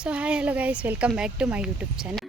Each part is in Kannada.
So hi hello guys welcome back to my YouTube channel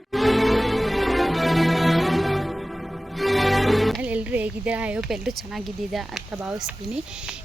ಎಲ್ಲರೂ ಹೇಗಿದ್ದೀರಾ? ಐ ಹೋಪ್ ಎಲ್ಲರೂ ಚೆನ್ನಾಗಿದ್ದೀರಾ ಅಂತ ಭಾವಿಸ್ತೀನಿ.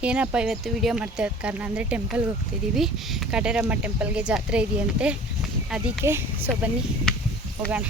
ಏನಪ್ಪ ಇವತ್ತು ವಿಡಿಯೋ ಮಾಡ್ತಾ ಇರೋದು ಕಾರಣ ಅಂದರೆ ಟೆಂಪಲ್ಗೆ ಹೋಗ್ತಿದ್ದೀವಿ. ಕಟೇರಮ್ಮ ಟೆಂಪಲ್ಗೆ ಜಾತ್ರೆ ಇದೆಯಂತೆ. ಅದಕ್ಕೆ ಸೊ ಬನ್ನಿ, ಹೋಗೋಣ.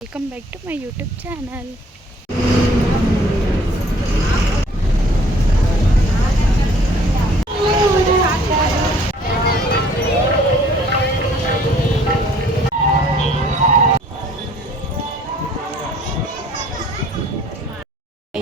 Welcome back to my YouTube channel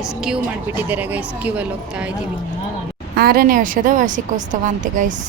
guys queue ಮಾಡಿಬಿಟ್ಟಿದ್ದಾರೆ ಗೈಸ್ ಕ್ಯೂ ಅಲ್ಲಿ ಹೋಗ್ತಾ ಇದ್ದೀವಿ. ಆರನೇ ವರ್ಷದ ವಾರ್ಷಿಕೋತ್ಸವ ಅಂತೆ ಗೈಸ್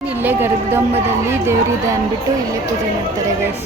ಇಲ್ಲೇ ಗರ್ಗದಂಬದಲ್ಲಿ ದೇವರಿದೆ ಅಂದ್ಬಿಟ್ಟು ಇಲ್ಲೇ ಪೂಜೆ ಮಾಡ್ತಾರೆ ಗೈಸ್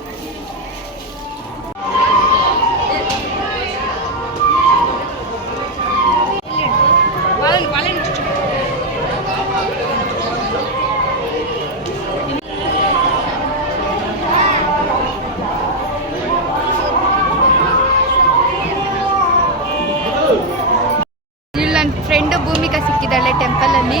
ಟೆಂಪಲ್ ಟೆಂಪಲಲ್ಲಿ.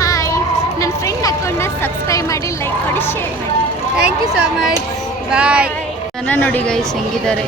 ಹಾಯ್ ನನ್ನ ಫ್ರೆಂಡ್ ಅಕೌಂಟ್ನ ಸಬ್ಸ್ಕ್ರೈಬ್ ಮಾಡಿ ಲೈಕ್ ಕೊಡಿ ಶೇರ್ ಮಾಡಿ. Thank you so much bye ಜನ ನೋಡಿ ಗೈಸ್ ಹೆಂಗಿದ್ದಾರೆ.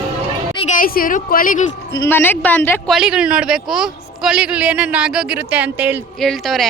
ಗೈಸ್ ಇವರು ಕೋಳಿಗಳು ಮನೆಗೆ ಬಂದರೆ ಕೋಳಿಗಳು ನೋಡಬೇಕು. ಕೋಳಿಗಳು ಏನನ್ನ ಆಗೋಗಿರುತ್ತೆ ಅಂತ ಹೇಳ್ ಹೇಳ್ತವ್ರೆ.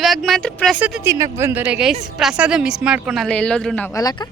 ಇವಾಗ ಮಾತ್ರ ಪ್ರಸಾದ ತಿನ್ನಕ್ಕೆ ಬಂದವ್ರೆ ಗೈಸ್ ಪ್ರಸಾದ ಮಿಸ್ ಮಾಡ್ಕೊಳಲ್ಲ ಎಲ್ಲೋದ್ರು ನಾವು ಅಲ್ಲಕ್ಕ?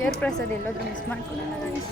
ದೇವ್ರ ಪ್ರಸಾದ ಎಲ್ಲೋದ್ರು ಮಿಸ್ ಮಾಡ್ಕೊಳಲ್ಲ guys.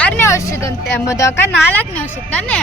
ಆರನೇ ವರ್ಷದಂತೆ ಮದುವಕ್ಕ ನಾಲ್ಕನೇ ವರ್ಷ. ತಾನೆ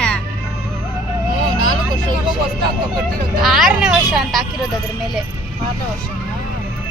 ಆರನೇ ವರ್ಷ ಅಂತ ಹಾಕಿರೋದು ಅದ್ರ ಮೇಲೆ.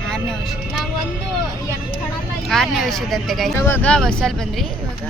ಆರನೇ ವರ್ಷ. ಆರನೇ ವರ್ಷದಂತೆ ಇವಾಗ ಬಸ್ಸಲ್ಲಿ ಬಂದ್ರಿ. ಇವಾಗ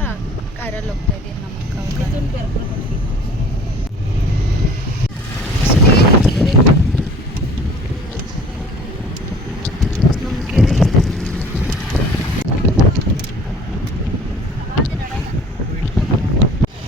ಕಾರಲ್ಲಿ ಹೋಗ್ತಾ ಇದೀವಿ ನಮ್ಮ ಅಕ್ಕ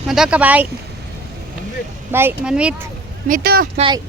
ಮಧುವಕ್ಕ ಬಾಯ್. ಬಾಯ್, ಮನ್ವಿತ್. ಮಿತು, ಬಾಯ್.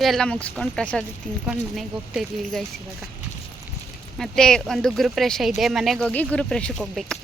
ಎಲ್ಲ ಮುಗಿಸ್ಕೊಂಡು ಪ್ರಸಾದ ತಿನ್ಕೊಂಡು ಮನೆಗೆ ಹೋಗ್ತಾ ಇದೀವಿ ಗೈಸ್ ಇವಾಗ. ಮತ್ತೆ ಒಂದು ಗುರುಪ್ರೇಷ ಇದೆ, ಮನೆಗೆ ಹೋಗಿ ಗುರುಪ್ರೇಷಕ್ಕೆ ಹೋಗ್ಬೇಕು.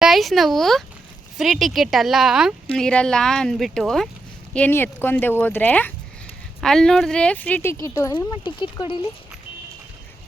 ಗೈಸ್ ನಾವು ಫ್ರೀ ಟಿಕೆಟ್ ಅಲ್ಲ, ಇರಲ್ಲ ಅಂದ್ಬಿಟ್ಟು ಏನು ಎತ್ಕೊಂಡೆ ಹೋದ್ರೆ, ಅಲ್ಲಿ ನೋಡಿದ್ರೆ ಫ್ರೀ ಟಿಕೆಟು ಎಲ್ಲ ಟಿಕೆಟ್ ಕೊಡಿಲಿ?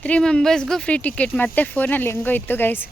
ತ್ರೀ ಮೆಂಬರ್ಸ್ಗೂ ಫ್ರೀ ಟಿಕೆಟ್ ಮತ್ತು ಫೋನಲ್ಲಿ ಹೆಂಗೋ ಇತ್ತು guys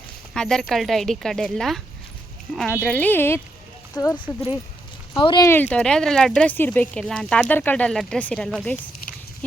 Aadhaar card I D card ಎಲ್ಲ. ಅದರಲ್ಲಿ ತೋರಿಸಿದ್ರಿ. ಅವ್ರೇನು ಹೇಳ್ತವ್ರೆ, ಅದರಲ್ಲಿ ಅಡ್ರೆಸ್ ಇರಬೇಕಿಲ್ಲ ಅಂತ. ಆಧಾರ್ ಕಾರ್ಡಲ್ಲಿ ಅಡ್ರೆಸ್ ಇರಲ್ವ ಗೈಸ್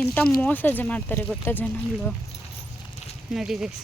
ಇಂಥ ಮೋಸ ಮಾಡ್ತಾರೆ ಗೊತ್ತಾ ಜನಗಳು? ನೋಡಿ ಗೈಸ್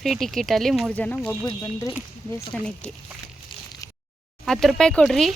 ಫ್ರೀ ಟಿಕೆಟಲ್ಲಿ ಮೂರು ಜನ ಹೋಗ್ಬಿಟ್ಟು ಬಂದ್ರಿ ದೇವಸ್ಥಾನಕ್ಕೆ. ಹತ್ತು ರೂಪಾಯಿ ಕೊಡ್ರಿ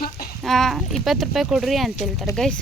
ಇಪ್ಪತ್ತು ರೂಪಾಯಿ ಕೊಡ್ರಿ ಅಂತ ಹೇಳ್ತಾರೆ ಗೈಸ್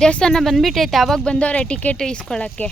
ದೇವಸ್ಥಾನ ಬಂದ್ಬಿಟ್ಟೈತೆ, ಅವಾಗ ಬಂದವ್ರೆ ಟಿಕೆಟ್ ಇಸ್ಕೊಳ್ಳೋಕ್ಕೆ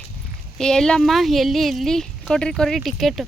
ಎಲ್ಲಮ್ಮ, ಎಲ್ಲಿ, ಇಲ್ಲಿ? ಕೊಡ್ರಿ ಕೊಡ್ರಿ ಟಿಕೆಟು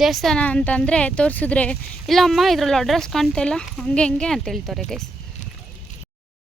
ದೇವಸ್ಥಾನ ಅಂತಂದರೆ ತೋರಿಸಿದ್ರೆ, ಇಲ್ಲಮ್ಮ, ಇದ್ರಲ್ಲಿ ಅಡ್ರೆಸ್ ಕಾಣ್ತಾ ಇಲ್ಲ, ಹಂಗೆ ಹಿಂಗೆ ಅಂತ ಹೇಳ್ತಾರೆ ಗೈಸ್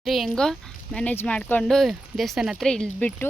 ಹೆಂಗೋ ಮ್ಯಾನೇಜ್ ಮಾಡಿಕೊಂಡು ದೇವಸ್ಥಾನ ಹತ್ರ ಇಳಿದ್ಬಿಟ್ಟು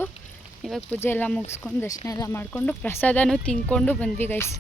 ಇವಾಗ ಪೂಜೆ ಎಲ್ಲ ಮುಗಿಸ್ಕೊಂಡು ದರ್ಶನ ಎಲ್ಲ ಮಾಡಿಕೊಂಡು ಪ್ರಸಾದನೂ ತಿನ್ಕೊಂಡು ಬಂದ್ವಿ ಗೈಸ್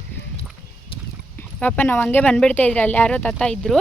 ಪಾಪ ನಾವು ಹಂಗೆ ಬಂದ್ಬಿಡ್ತಾ ಇದ್ರೆ ಅಲ್ಲಿ ಯಾರೋ ತಾತ ಇದ್ದರು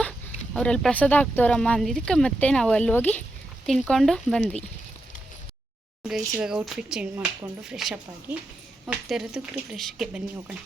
ಅವರಲ್ಲಿ ಪ್ರಸಾದ ಹಾಕ್ತವ್ರಮ್ಮ ಅಂದಿದ್ದಕ್ಕೆ ಮತ್ತೆ ನಾವು ಅಲ್ಲಿ ಹೋಗಿ ತಿನ್ಕೊಂಡು ಬಂದ್ವಿ. ಗೈಸ್ ಇವಾಗ ಔಟ್ಫಿಟ್ ಚೇಂಜ್ ಮಾಡಿಕೊಂಡು ಫ್ರೆಶ್ ಅಪ್ ಆಗಿ ಹೋಗ್ತಾ ಇರೋದಕ್ಕೆ ಫ್ರೆಶ್ಗೆ ಬನ್ನಿ ಹೋಗೋಣ.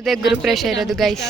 ಇದೇ ಗುರುಪ್ರೇಷ ಇರೋದು ಗೈಸ್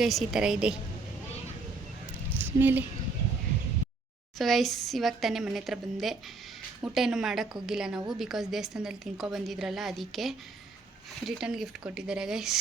ಗೈಸ್ ಈ ಥರ ಇದೆ. ಮೇಲೆ. ಸೊ ಗೈಸ್ ಇವಾಗ ತಾನೇ ಮನೆ ಹತ್ರ ಬಂದೆ. ಊಟ ಏನು ಮಾಡೋಕ್ಕೆ ಹೋಗಿಲ್ಲ ನಾವು ಬಿಕಾಸ್ ದೇವಸ್ಥಾನದಲ್ಲಿ ತಿನ್ಕೊ ಬಂದಿದ್ರಲ್ಲ, ಅದಕ್ಕೆ. ರಿಟರ್ನ್ ಗಿಫ್ಟ್ ಕೊಟ್ಟಿದ್ದಾರೆ ಗೈಸ್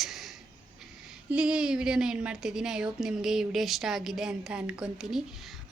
ಇಲ್ಲಿಗೆ ಈ ವಿಡಿಯೋನ ಏನು ಮಾಡ್ತಿದ್ದೀನಿ. ಐ ಹೋಪ್ ನಿಮಗೆ ಈ ವಿಡಿಯೋ ಇಷ್ಟ ಆಗಿದೆ ಅಂತ ಅಂದ್ಕೊತೀನಿ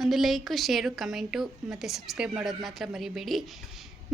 ಒಂದು ಲೈಕು ಶೇರು ಕಮೆಂಟು ಮತ್ತು ಸಬ್ಸ್ಕ್ರೈಬ್ ಮಾಡೋದು ಮಾತ್ರ ಮರಿಬೇಡಿ.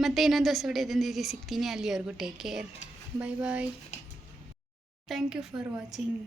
ಮತ್ತು ಇನ್ನೊಂದು ಹೊಸ ವಿಡಿಯೋದೊಂದಿಗೆ ಸಿಗ್ತೀನಿ. ಅಲ್ಲಿವರೆಗೂ take care bye bye thank you for watching